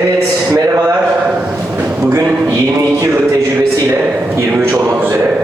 Evet, merhabalar. Bugün 22 yıllık tecrübesiyle 23 olmak üzere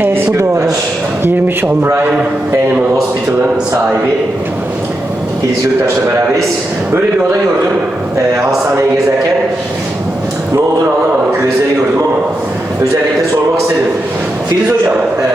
Evet bu doğru. Göktaş, 23 olmak. Prime Animal Hospital'ın sahibi Filiz Göktaş'la beraberiz. Böyle bir oda gördüm e, hastaneyi gezerken. Ne olduğunu anlamadım, küvezleri gördüm ama özellikle sormak istedim. Filiz Hocam, e,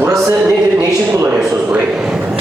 burası nedir, ne için kullanıyorsunuz burayı?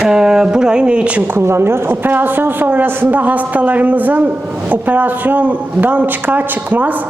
Ee, burayı ne için kullanıyoruz? Operasyon sonrasında hastalarımızın operasyondan çıkar çıkmaz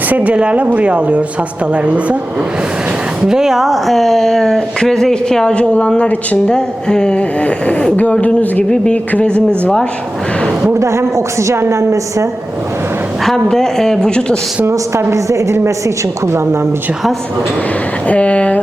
sedyelerle buraya alıyoruz hastalarımızı. Veya e, küveze ihtiyacı olanlar için de e, gördüğünüz gibi bir küvezimiz var. Burada hem oksijenlenmesi hem de e, vücut ısısının stabilize edilmesi için kullanılan bir cihaz. E,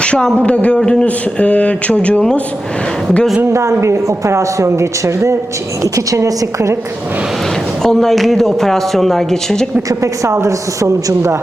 şu an burada gördüğünüz e, çocuğumuz gözünden bir operasyon geçirdi. İki çenesi kırık. Onunla ilgili de operasyonlar geçirecek. Bir köpek saldırısı sonucunda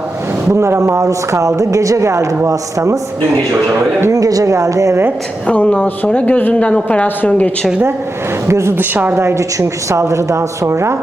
bunlara maruz kaldı. Gece geldi bu hastamız. Dün gece hocam öyle mi? Dün gece geldi evet. Ondan sonra gözünden operasyon geçirdi. Gözü dışarıdaydı çünkü saldırıdan sonra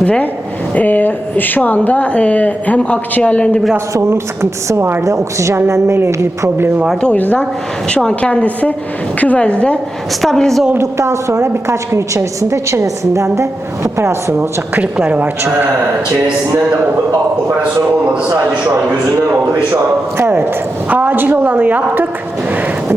ve e, şu anda e, hem akciğerlerinde biraz solunum sıkıntısı vardı, oksijenlenme ile ilgili problemi vardı. O yüzden şu an kendisi küvezde stabilize olduktan sonra birkaç gün içerisinde çenesinden de operasyon olacak. Kırıkları var çünkü. Ha, çenesinden de op- op- operasyon olmadı. Sadece şu an gözünden ve şu an Evet. Acil olanı yaptık.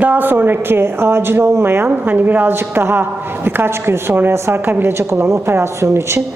Daha sonraki acil olmayan hani birazcık daha birkaç gün sonraya sarkabilecek olan operasyonu için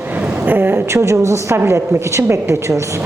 e, çocuğumuzu stabil etmek için bekletiyoruz.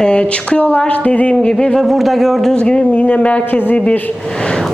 E, çıkıyorlar dediğim gibi ve burada gördüğünüz gibi yine merkezi bir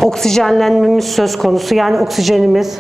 oksijenlenmemiz söz konusu. Yani oksijenimiz,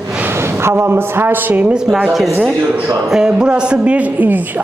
havamız, her şeyimiz merkezi. hissediyorum şu an. E, burası bir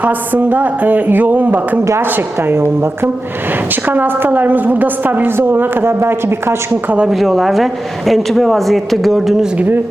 aslında e, yoğun bakım, gerçekten yoğun bakım. Çıkan hastalarımız burada stabilize olana kadar belki birkaç gün kalabiliyorlar ve entübe vaziyette gördüğünüz gibi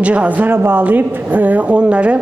cihazlara bağlayıp e, onları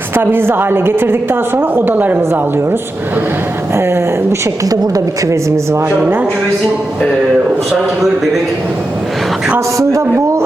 stabilize hale getirdikten sonra odalarımıza alıyoruz. E, bu şekilde burada bir küvezimiz var Hocam yine. küvezin e, sanki böyle bebek Aslında bu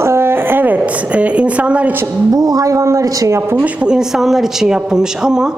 evet e, insanlar için bu hayvanlar için yapılmış, bu insanlar için yapılmış ama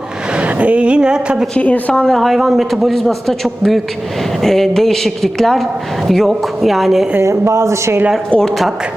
e, yine tabii ki insan ve hayvan metabolizmasında çok büyük e, değişiklikler yok. Yani e, bazı şeyler ortak.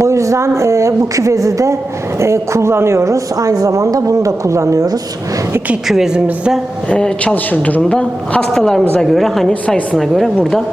O yüzden e, bu küvezi de e, kullanıyoruz. Aynı zamanda bunu da kullanıyoruz. İki küvezimiz de e, çalışır durumda. Hastalarımıza göre hani sayısına göre burada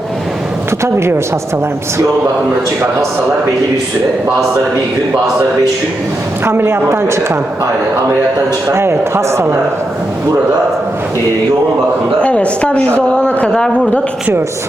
tutabiliyoruz hastalarımızı. yoğun bakımdan çıkan hastalar belli bir süre, bazıları bir gün, bazıları beş gün. Ameliyattan göre- çıkan. Aynen, ameliyattan çıkan. Evet, hastalar. Burada e, yoğun bakımda. Evet, stabilize olana kadar burada tutuyoruz.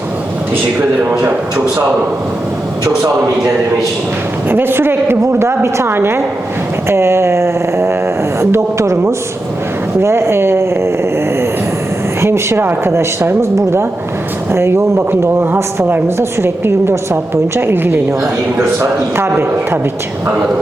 Teşekkür ederim hocam. Çok sağ olun. Çok sağ olun bilgilendirme için. Ve sürekli burada bir tane eee, doktorumuz ve eee, hemşire arkadaşlarımız burada eee, yoğun bakımda olan hastalarımızla sürekli 24 saat boyunca ilgileniyorlar. 24 saat iyi. Tabii, tabii ki. Anladım.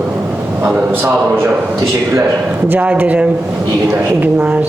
Anladım. Sağ olun hocam. Teşekkürler. Rica ederim. İyi günler. İyi günler.